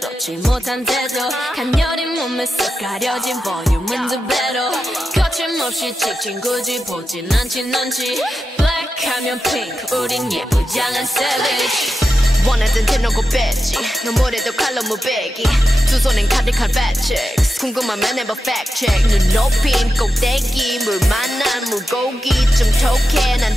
좋지 못한 태도 간녀린 몸에 쏙 가려진 볼륨은 두 배로 거침없이 찍힌 굳이 보진 않지 넌지. Black 하면 pink 우린 예쁘장한 savage. 원하던 대놓고 뺐지 너무래도 칼로 무배기. 두 손엔 가득한 chicks 궁금하면 해봐 check. 눈 높인 꼭대기 물 만난 물고기. 좀 톡해 난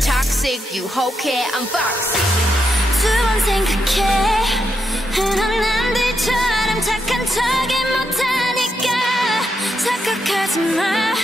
toxic 유혹해 I'm foxy. 두번 생각해 착한 척이 못하니까 착각하지 마